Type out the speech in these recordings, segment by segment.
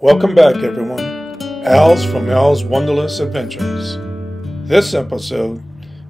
Welcome back, everyone. Al's from Al's Wanderlust Adventures. This episode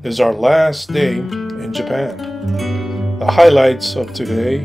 is our last day in Japan. The highlights of today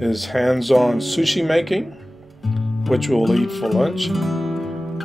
is hands-on sushi making, which we'll eat for lunch.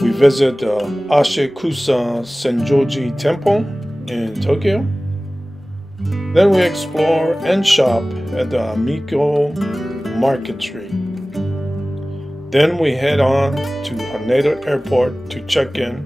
We visit uh, the Asakusa Sensoji Temple in Tokyo. Then we explore and shop at the Amiko Market Street. Then we head on to Haneda Airport to check in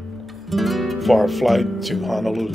for our flight to Honolulu.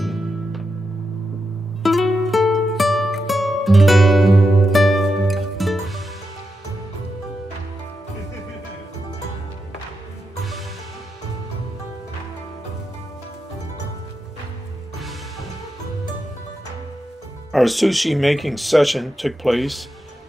Our sushi making session took place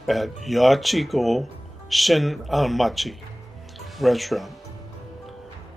at Yachiko Shin Anmachi restaurant.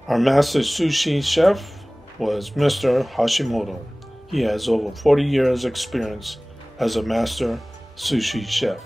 Our master sushi chef was Mr. Hashimoto. He has over 40 years experience as a master sushi chef.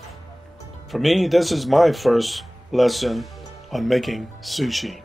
For me, this is my first lesson on making sushi.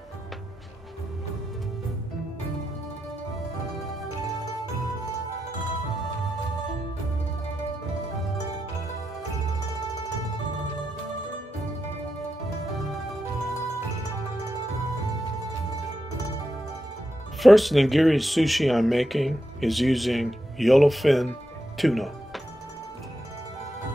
First nigiri sushi I'm making is using yellowfin tuna.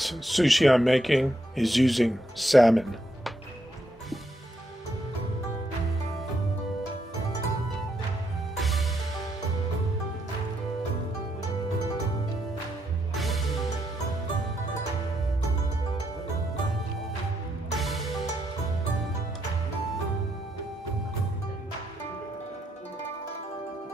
Next sushi I'm making is using salmon.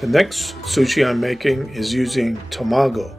The next sushi I'm making is using tamago.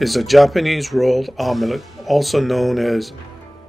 It's a Japanese rolled omelet, also known as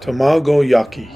tamago yaki.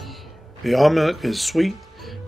The omelet is sweet,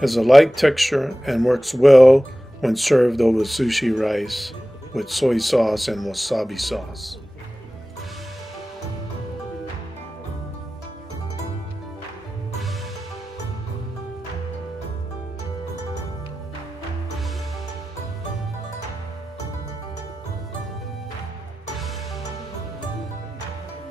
has a light texture, and works well when served over sushi rice with soy sauce and wasabi sauce.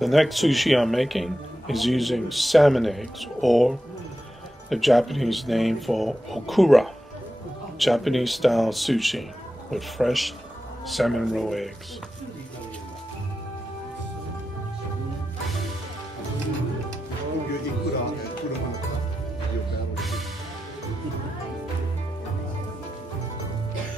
The next sushi I'm making is using salmon eggs, or the Japanese name for ikura, Japanese style sushi with fresh salmon roe eggs.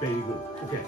Very good. Okay.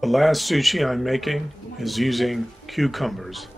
The last sushi I'm making is using cucumbers.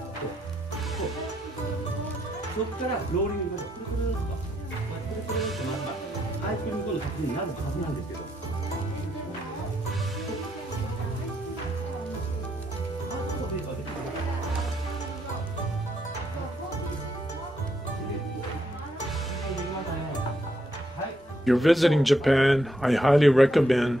If you're visiting Japan, I highly recommend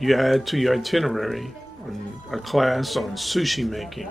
you add to your itinerary a class on sushi making.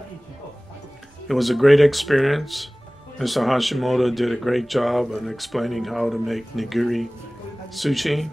It was a great experience. Mr. Hashimoto did a great job on explaining how to make nigiri sushi,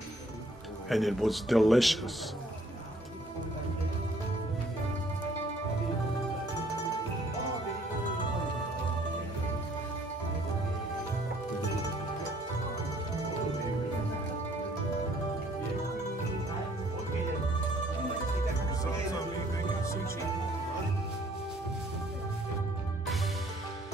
and it was delicious.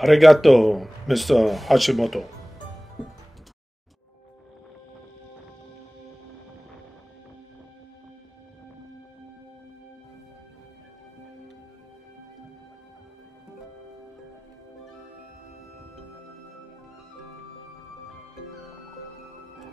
Arigato, Mr. Hashimoto.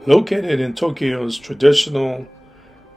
Located in Tokyo's traditional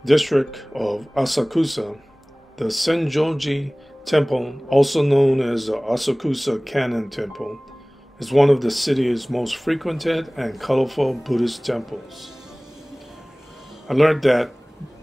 district of Asakusa, the Sensoji Temple, also known as the Asakusa Kannon Temple, is one of the city's most frequented and colorful Buddhist temples. I learned that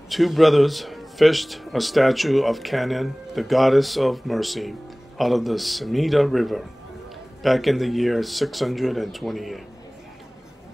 two brothers fished a statue of Kannon, the goddess of mercy, out of the Sumida River back in the year 628.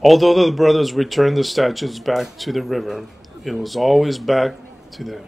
Although the brothers returned the statues back to the river, it was always back to them.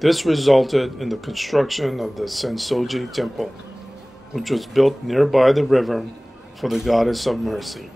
This resulted in the construction of the Sensoji Temple, which was built nearby the river for the Goddess of Mercy.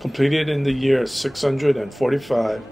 Completed in the year 645,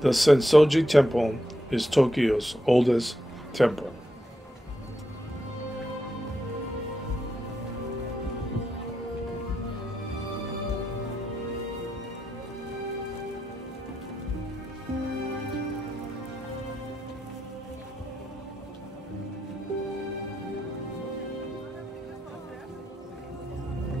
the Sensoji Temple is Tokyo's oldest temple.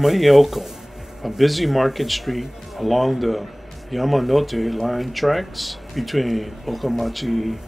Ameyoko, a busy market street along the Yamanote line tracks between Okachimachi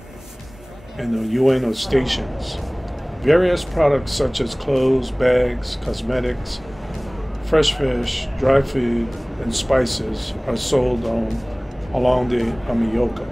and the Ueno stations. Various products such as clothes, bags, cosmetics, fresh fish, dry food, and spices are sold on along the Ameyoko.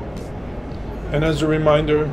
And as a reminder,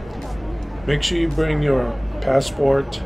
make sure you bring your passport,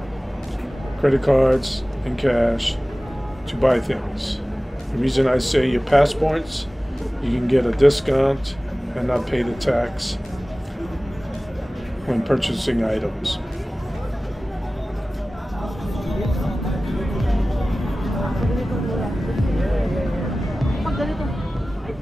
credit cards, and cash to buy things. The reason I say your passports, you can get a discount and not pay the tax when purchasing items.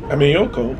Ameyoko,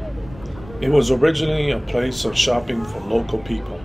it was originally a place of shopping for local people,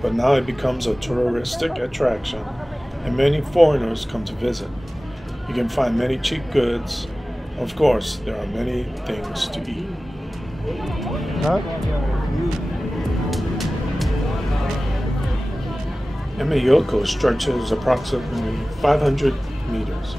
but now it becomes a touristic attraction and many foreigners come to visit. You can find many cheap goods. Of course, there are many things to eat. Huh? Ameyoko stretches approximately 500 meters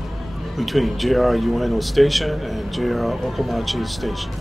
between JR Ueno Station and JR Okachimachi Station,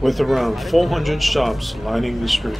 with around 400 shops lining the street.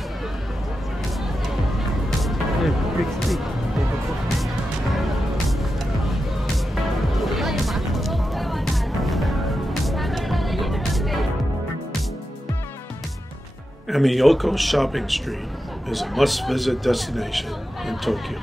Ameyoko Shopping Street is a must-visit destination in Tokyo.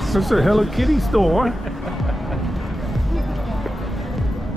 It's a Hello Kitty store.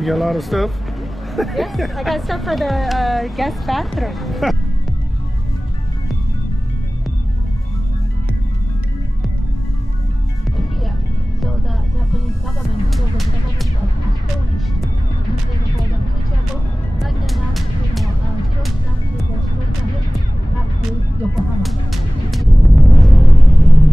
You got a lot of stuff? yes, I got stuff for the uh, guest bathroom.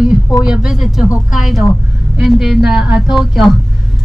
you- for your visit to Hokkaido and then uh, uh, Tokyo.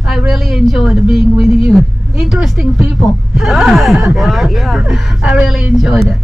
I really enjoyed being with you. Interesting people. well, yeah. I really enjoyed it.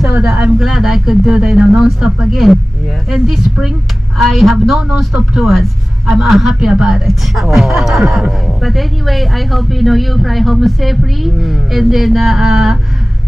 So that I'm glad I could do the you know, non-stop again. Yes. And this spring, I have no non-stop tours. I'm uh, happy about it. Oh. but anyway, I hope you know you fly home safely, Mm. and then uh,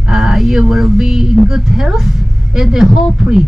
uh, uh, you will be in good health, and then hopefully,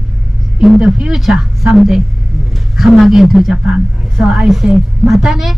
in the future someday, come again to Japan. So I say, Matane.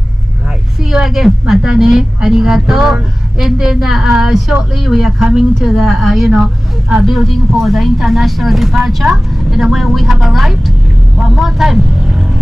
See you again. Matane. Arigato. And then uh, uh, shortly we are coming to the, uh, you know, uh, building for the international departure. And then when we have arrived, one more time,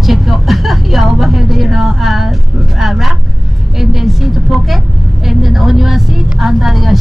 check your, your overhead, you know, uh, uh, rack. And then seat pocket. And then on your seat, under your,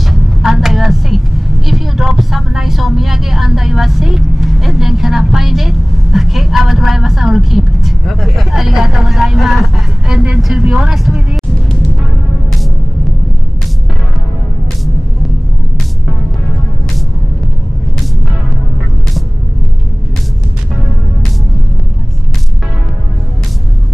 under your seat. If you drop some nice omiyage under your seat, and then can I find it? Okay, i will our drivers will keep it. Okay. Arigato gozaimasu. And then to be honest with you,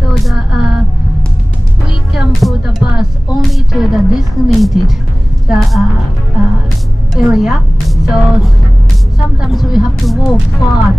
so the uh, we can put the bus only to the designated the uh, uh, area so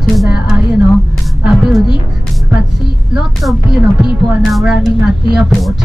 to the uh, you know uh, building. But see, lots of you know people are now running at the airport.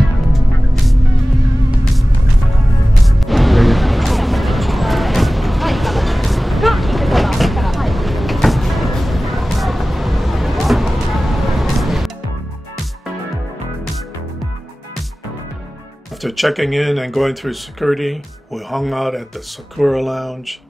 After checking in and going through security, we hung out at the Sakura Lounge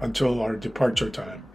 until our departure time.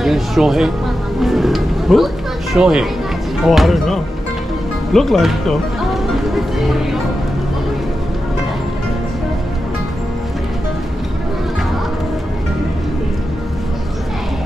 Against Shohei. Who? Shohei. Oh, I don't know. Look like it though.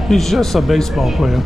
He's just a baseball player.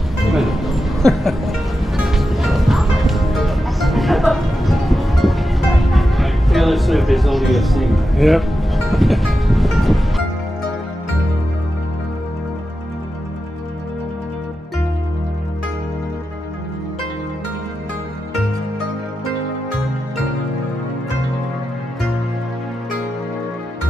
Taylor Swift is only a singer. Yep.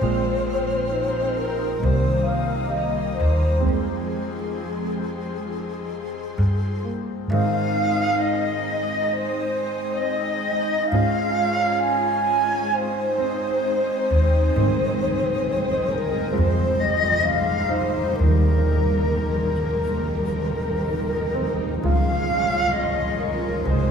What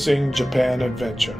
amazing Japan adventure.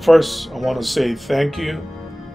First, I want to say thank you,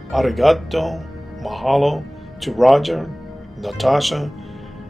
arigato, mahalo to Roger, Natasha,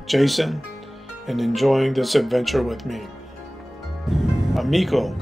Jason, and enjoying this adventure with me. Amiko,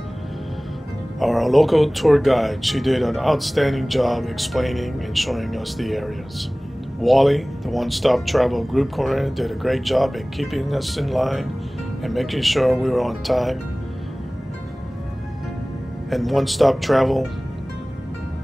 our local tour guide, she did an outstanding job explaining and showing us the areas. Wally, the one stop travel group coordinator, did a great job in keeping us in line and making sure we were on time and One Stop Travel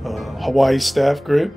uh, Hawaii staff group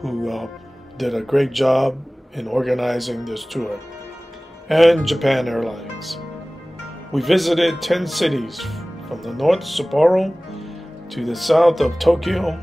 who uh, did a great job in organizing this tour, and Japan Airlines. We visited 10 cities from the north, Sapporo, to the south of Tokyo,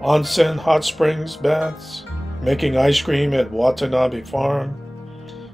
onsen hot springs baths, making ice cream at Watanabe Farm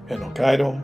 in Hokkaido.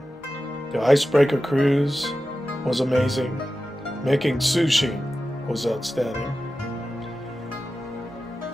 The icebreaker cruise was amazing. Making sushi was outstanding.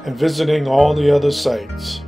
And visiting all the other sites.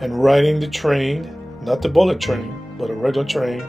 And riding the train, not the bullet train, but a regular train,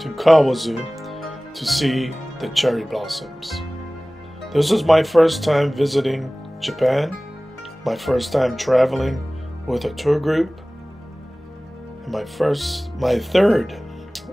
to Kawazu to see the cherry blossoms. This was my first time visiting Japan, my first time traveling with a tour group, and my first, my third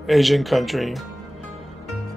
Asian country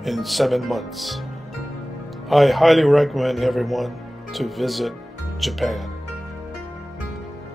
in seven months. I highly recommend everyone to visit Japan.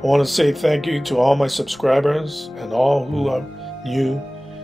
I want to say thank you to all my subscribers and all who are new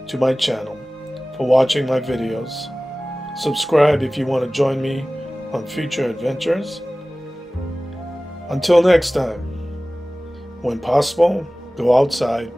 to my channel for watching my videos. Subscribe if you want to join me on future adventures. Until next time, when possible, go outside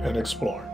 and explore.